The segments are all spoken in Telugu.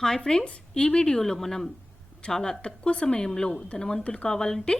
హాయ్ ఫ్రెండ్స్ ఈ వీడియోలో మనం చాలా తక్కువ సమయంలో ధనవంతులు కావాలంటే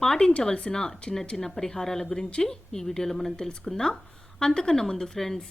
పాటించవలసిన చిన్న చిన్న పరిహారాల గురించి ఈ వీడియోలో మనం తెలుసుకుందాం. అంతకన్నా ముందు ఫ్రెండ్స్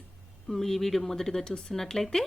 ఈ వీడియో మొదటగా చూస్తున్నట్లయితే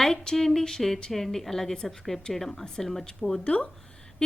లైక్ చేయండి షేర్ చేయండి అలాగే సబ్స్క్రైబ్ చేయడం అస్సలు మర్చిపోవద్దు.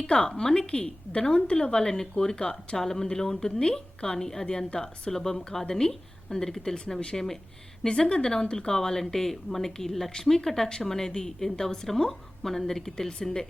ఇక మనకి ధనవంతుల అవ్వాలనే కోరిక చాలామందిలో ఉంటుంది కానీ అది అంత సులభం కాదని అందరికీ తెలిసిన విషయమే. నిజంగా ధనవంతులు కావాలంటే మనకి లక్ష్మీ కటాక్షం అనేది ఎంత అవసరమో మనందరికీ తెలిసిందే.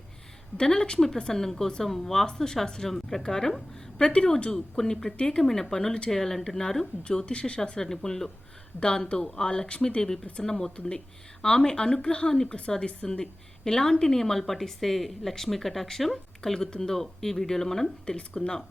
ధనలక్ష్మి ప్రసన్నం కోసం వాస్తుశాస్త్రం ప్రకారం ప్రతిరోజు కొన్ని ప్రత్యేకమైన పనులు చేయాలంటున్నారు జ్యోతిష శాస్త్ర నిపుణులు. దాంతో ఆ లక్ష్మీదేవి ప్రసన్నమవుతుంది. ఆమె అనుగ్రహాన్ని ప్రసాదిస్తుంది. ఎలాంటి నియమాలు పాటిస్తే లక్ష్మీ కటాక్షం కలుగుతుందో ఈ వీడియోలో మనం తెలుసుకుందాం.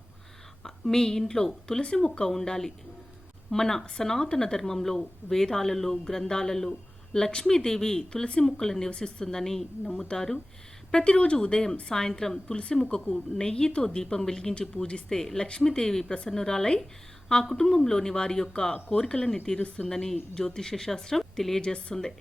మీ ఇంట్లో తులసి మొక్క ఉండాలి. మన సనాతన ధర్మంలో వేదాలలో గ్రంథాలలో లక్ష్మీదేవి తులసి ముక్కలు నివసిస్తుందని నమ్ముతారు. ప్రతిరోజు ఉదయం సాయంత్రం తులసి ముక్కకు నెయ్యితో దీపం వెలిగించి పూజిస్తే లక్ష్మీదేవి ప్రసన్నురాలై ఆ కుటుంబంలోని వారి యొక్క కోరికలని తీరుస్తుందని జ్యోతిష శాస్త్రం తెలియజేస్తుంది.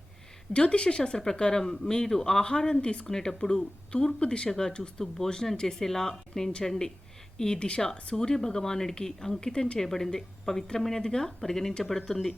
జ్యోతిష శాస్త్ర ప్రకారం మీరు ఆహారం తీసుకునేటప్పుడు తూర్పు దిశగా చూస్తూ భోజనం చేసేలా ప్రయత్నించండి. ఈ దిశ సూర్య భగవానుడికి అంకితం చేయబడింది. పవిత్రమైనదిగా పరిగణించబడుతుంది.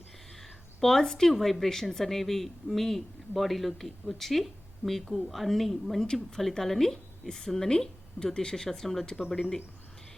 పాజిటివ్ వైబ్రేషన్స్ అనేవి మీ బాడీలోకి వచ్చి మీకు అన్ని మంచి ఫలితాలని ఇస్తుందని జ్యోతిష శాస్త్రంలో చెప్పబడింది.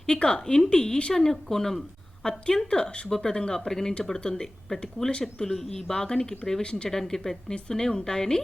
ఇక ఇంటి ఈశాన్య కోణం అత్యంత శుభప్రదంగా పరిగణించబడుతుంది. ప్రతికూల శక్తులు ఈ భాగానికి ప్రవేశించడానికి ప్రయత్నిస్తూనే ఉంటాయని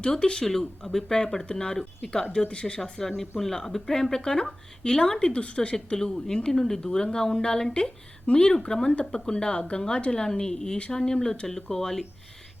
జ్యోతిష్యులు అభిప్రాయపడుతున్నారు. ఇక జ్యోతిష శాస్త్ర నిపుణుల అభిప్రాయం ప్రకారం ఇలాంటి దుష్ట శక్తులు ఇంటి నుండి దూరంగా ఉండాలంటే మీరు క్రమం తప్పకుండా గంగాజలాన్ని ఈశాన్యంలో చల్లుకోవాలి.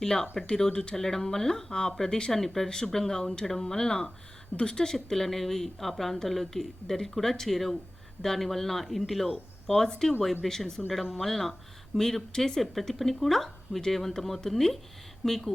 ఇలా ప్రతిరోజు చల్లడం వల్ల ఆ ప్రదేశాన్ని పరిశుభ్రంగా ఉంచడం వలన దుష్ట శక్తులు అనేవి ఆ ప్రాంతంలోకి దరి కూడా చేరవు. దానివలన ఇంటిలో పాజిటివ్ వైబ్రేషన్స్ ఉండడం వలన మీరు చేసే ప్రతి పని కూడా విజయవంతమవుతుంది. మీకు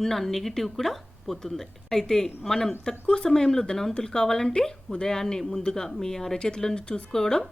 ఉన్న నెగిటివ్ కూడా పోతుంది. అయితే మనం తక్కువ సమయంలో ధనవంతులు కావాలంటే ఉదయాన్నే ముందుగా మీ అరచేతులను చూసుకోవడం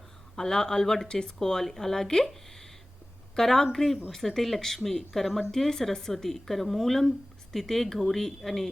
అలా అలవాటు చేసుకోవాలి. అలాగే కరాగ్రే వసతే లక్ష్మి కరమధ్యే సరస్వతి కరమూలం స్థితే గౌరీ అనే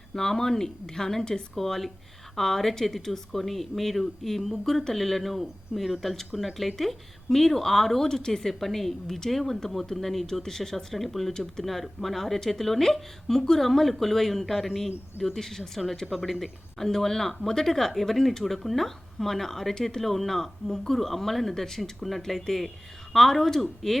నామాన్ని ధ్యానం చేసుకోవాలి. ఆ అరచేతి చూసుకొని మీరు ఈ ముగ్గురు తల్లులను మీరు తలుచుకున్నట్లయితే మీరు ఆ రోజు చేసే పని విజయవంతమవుతుందని జ్యోతిష శాస్త్ర నిపుణులు చెబుతున్నారు. మన అరచేతిలోనే ముగ్గురు అమ్మలు కొలువై ఉంటారని జ్యోతిష శాస్త్రంలో చెప్పబడింది. అందువలన మొదటగా ఎవరిని చూడకుండా మన అరచేతిలో ఉన్న ముగ్గురు అమ్మలను దర్శించుకున్నట్లయితే ఆ రోజు ఏ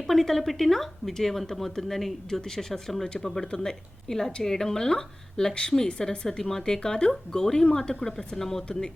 పని తలపెట్టినా విజయవంతమవుతుందని జ్యోతిష శాస్త్రంలో చెప్పబడుతుంది. ఇలా చేయడం వలన లక్ష్మి సరస్వతి మాతే కాదు గౌరీమాత కూడా ప్రసన్నమవుతుంది.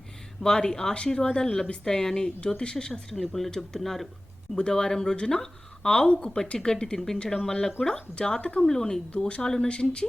వారి ఆశీర్వాదాలు లభిస్తాయని జ్యోతిష శాస్త్ర నిపుణులు చెబుతున్నారు. బుధవారం రోజున ఆవుకు పచ్చిగడ్డి తినిపించడం వల్ల కూడా జాతకంలోని దోషాలు నశించి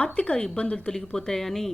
ఆర్థిక ఇబ్బందులు తొలగిపోతాయని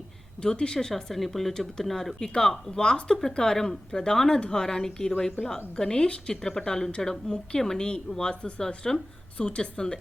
జ్యోతిష శాస్త్ర నిపుణులు చెబుతున్నారు. ఇక వాస్తు ప్రకారం ప్రధాన ద్వారానికి ఇరువైపులా గణేష్ చిత్రపటాలు ఉంచడం ముఖ్యమని వాస్తు శాస్త్రం సూచిస్తుంది.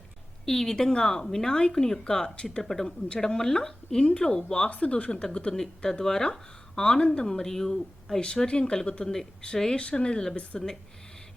ఈ విధంగా వినాయకుని యొక్క చిత్రపటం ఉంచడం వల్ల ఇంట్లో వాస్తు దోషం తగ్గుతుంది. తద్వారా ఆనందం మరియు ఐశ్వర్యం కలుగుతుంది. శ్రేయస్సు అనేది లభిస్తుంది.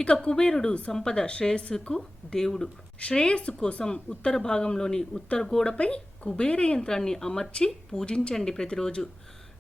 ఇక కుబేరుడు సంపద శ్రేయస్సుకు దేవుడు. శ్రేయస్సు కోసం ఉత్తర భాగంలోని ఉత్తర గోడపై కుబేర యంత్రాన్ని అమర్చి పూజించండి ప్రతిరోజు.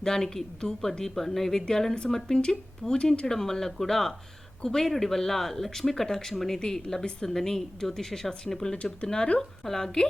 దానికి ధూప దీప నైవేద్యాలను సమర్పించి పూజించడం వల్ల కూడా కుబేరుడి వల్ల లక్ష్మీ కటాక్షం అనేది లభిస్తుందని జ్యోతిష శాస్త్ర నిపుణులు చెబుతున్నారు. అలాగే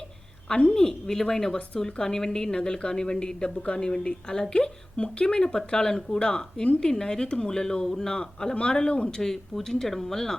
అన్ని విలువైన వస్తువులు కానివ్వండి నగలు కానివ్వండి డబ్బు కానివ్వండి అలాగే ముఖ్యమైన పత్రాలను కూడా ఇంటి నైరుతి మూలలో ఉన్న అలమారలో ఉంచి పూజించడం వలన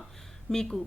మీకు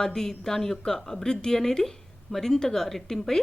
అది దాని యొక్క అభివృద్ధి అనేది మరింతగా రెట్టింపై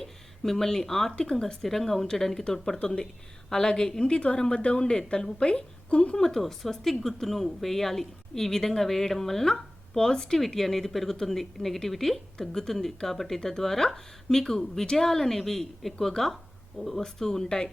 మిమ్మల్ని ఆర్థికంగా స్థిరంగా ఉంచడానికి తోడ్పడుతుంది. అలాగే ఇంటి ద్వారం వద్ద ఉండే తలుపుపై కుంకుమతో స్వస్తిక్ గుర్తును వేయాలి. ఈ విధంగా వేయడం వలన పాజిటివిటీ అనేది పెరుగుతుంది నెగిటివిటీ తగ్గుతుంది. కాబట్టి తద్వారా మీకు విజయాలు అనేవి ఎక్కువగా వస్తూ ఉంటాయి.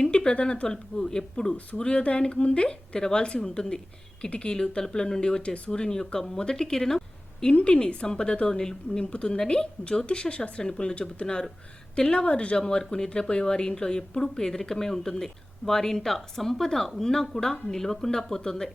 ఇంటి ప్రధాన తలుపుకు ఎప్పుడు సూర్యోదయానికి ముందే తెరవాల్సి ఉంటుంది. కిటికీలు తలుపుల నుండి వచ్చే సూర్యుని యొక్క మొదటి కిరణం ఇంటిని సంపదతో నిల్ నింపుతుందని జ్యోతిష శాస్త్ర నిపుణులు చెబుతున్నారు. తెల్లవారుజాము వరకు నిద్రపోయే వారి ఇంట్లో ఎప్పుడూ పేదరికమే ఉంటుంది. వారి ఇంట సంపద ఉన్నా కూడా నిలవకుండా పోతుంది.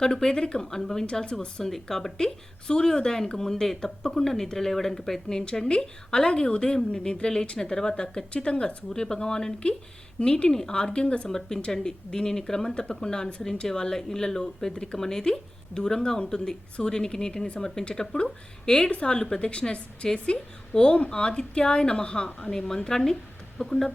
కడు పేదరికం అనుభవించాల్సి వస్తుంది. కాబట్టి సూర్యోదయానికి ముందే తప్పకుండా నిద్ర లేవడానికి ప్రయత్నించండి. అలాగే ఉదయం నిద్ర లేచిన తర్వాత ఖచ్చితంగా సూర్య భగవానునికి నీటిని ఆర్గ్యంగా సమర్పించండి. దీనిని క్రమం తప్పకుండా అనుసరించే వాళ్ళ ఇళ్ళలో పేదరికం అనేది దూరంగా ఉంటుంది. సూర్యునికి నీటిని సమర్పించేటప్పుడు ఏడు సార్లు ప్రదక్షిణ చేసి ఓం ఆదిత్యాయ నమః అనే మంత్రాన్ని తప్పకుండా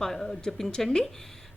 పా- జపించండి.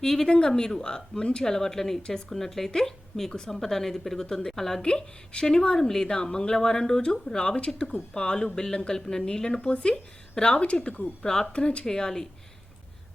ఈ విధంగా మీరు మంచి అలవాట్లని చేసుకున్నట్లయితే మీకు సంపద అనేది పెరుగుతుంది. అలాగే శనివారం లేదా మంగళవారం రోజు రావి చెట్టుకు పాలు బెల్లం కలిపిన నీళ్ళను పోసి రావి చెట్టుకు ప్రార్థన చేయాలి.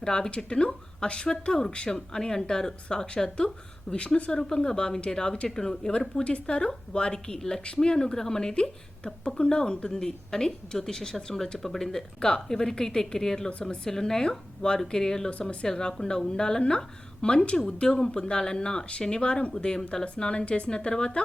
రావి చెట్టును అశ్వత్థ వృక్షం అని అంటారు. సాక్షాత్తు విష్ణు స్వరూపంగా భావించే రావి చెట్టును ఎవరు పూజిస్తారో వారికి లక్ష్మీ అనుగ్రహం అనేది తప్పకుండా ఉంటుంది అని జ్యోతిష శాస్త్రంలో చెప్పబడింది. ఇంకా ఎవరికైతే కెరియర్లో సమస్యలు ఉన్నాయో వారు కెరియర్లో సమస్యలు రాకుండా ఉండాలన్నా మంచి ఉద్యోగం పొందాలన్నా శనివారం ఉదయం తలస్నానం చేసిన తర్వాత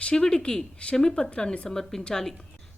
శివుడికి శమిపత్రాన్ని సమర్పించాలి.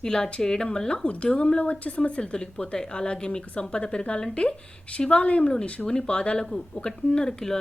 ఇలా చేయడం వల్ల ఉద్యోగంలో వచ్చే సమస్యలు తొలగిపోతాయి. అలాగే మీకు సంపద పెరగాలంటే శివాలయంలోని శివుని పాదాలకు ఒకటిన్నర కిలో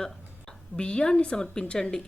బియ్యాన్ని సమర్పించండి.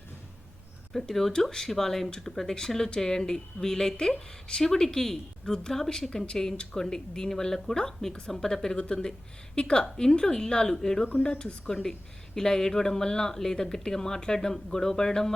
ప్రతిరోజు శివాలయం చుట్టూ ప్రదక్షిణలు చేయండి. వీలైతే శివుడికి రుద్రాభిషేకం చేయించుకోండి. దీనివల్ల కూడా మీకు సంపద పెరుగుతుంది. ఇక ఇంట్లో ఇల్లాలు ఏడవకుండా చూసుకోండి. ఇలా ఏడవడం వల్ల లేదా గట్టిగా మాట్లాడడం గొడవ పడడం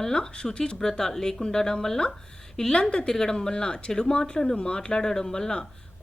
శుచి శుభ్రత లేకుండడం వల్ల ఇల్లంతా తిరగడం వల్ల చెడు మాటలను మాట్లాడడం వల్ల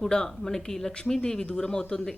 కూడా మనకి లక్ష్మీదేవి దూరం అవుతుంది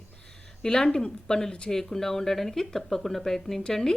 ఇలాంటి పనులు చేయకుండా ఉండడానికి తప్పకుండా ప్రయత్నించండి.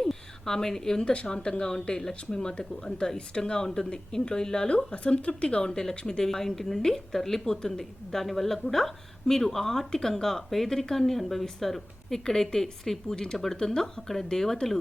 ఆమె ఎంత శాంతంగా ఉంటే లక్ష్మీమాతకు అంత ఇష్టంగా ఉంటుంది. ఇంట్లో ఇల్లాలు అసంతృప్తిగా ఉంటే లక్ష్మీదేవి ఆ ఇంటి నుండి తరలిపోతుంది. దానివల్ల కూడా మీరు ఆర్థికంగా పేదరికాన్ని అనుభవిస్తారు. ఎక్కడైతే స్త్రీ పూజించబడుతుందో అక్కడ దేవతలు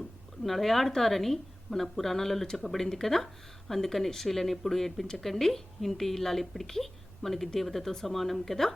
నడయాడతారని మన పురాణాలలో చెప్పబడింది కదా? అందుకని స్త్రీలను ఎప్పుడు ఏడ్పించకండి. ఇంటి ఇల్లాలు ఎప్పటికీ మనకి దేవతతో సమానం కదా?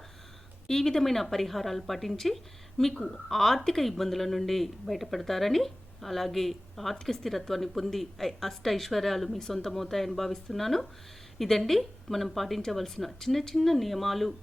ఈ విధమైన పరిహారాలు పాటించి మీకు ఆర్థిక ఇబ్బందుల నుండి బయటపడతారని అలాగే ఆర్థిక స్థిరత్వాన్ని పొంది ఐ- అష్ట ఐశ్వర్యాలు మీ సొంతమవుతాయని భావిస్తున్నాను. ఇదండి మనం పాటించవలసిన చిన్న చిన్న నియమాలు.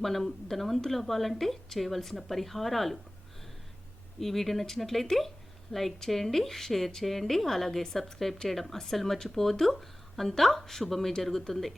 మనం ధనవంతులు అవ్వాలంటే చేయవలసిన పరిహారాలు. ఈ వీడియో నచ్చినట్లయితే లైక్ చేయండి షేర్ చేయండి అలాగే సబ్స్క్రైబ్ చేయడం అస్సలు మర్చిపోవద్దు. అంతా శుభమే జరుగుతుంది.